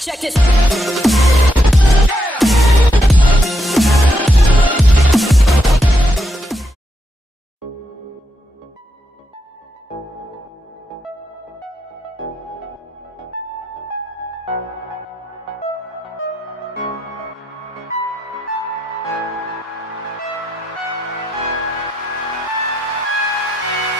Check it.